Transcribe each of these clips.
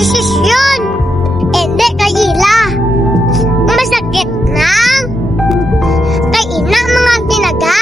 desisyon. Hindi kay ila. Masakit nang. Kay ina mga tinaga.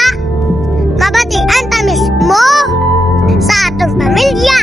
Mabating ang tamis mo. Sa atong pamilya.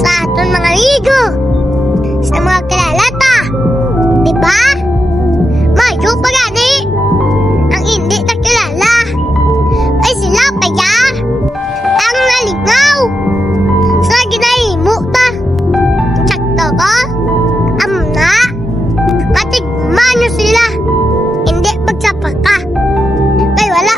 Sa atong mga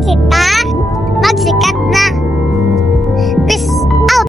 Kita.